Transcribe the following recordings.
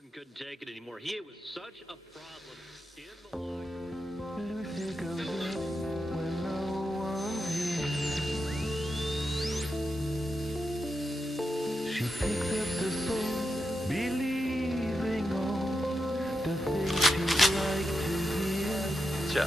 Gruden couldn't take it anymore. He was such a problem in the locker. She picks up the phone, believing all the things she'd like to hear. Tja,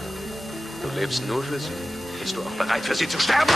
du lebst nur für sie. Bist du auch bereit, für sie zu sterben?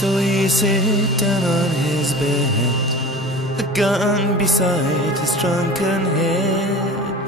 So he sat down on his bed, a gun beside his drunken head.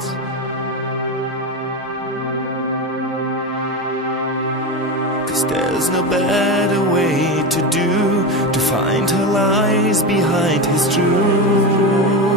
Cause there's no better way to do to find her lies behind his truth.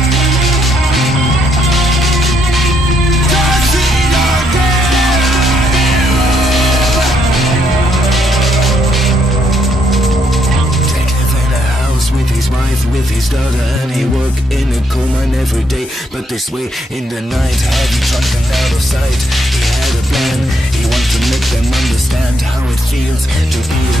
His daughter And he work in a coal mine every day. But this way in the night, heavy drunk and out of sight? He had a plan, he wanted to make them understand How it feels to be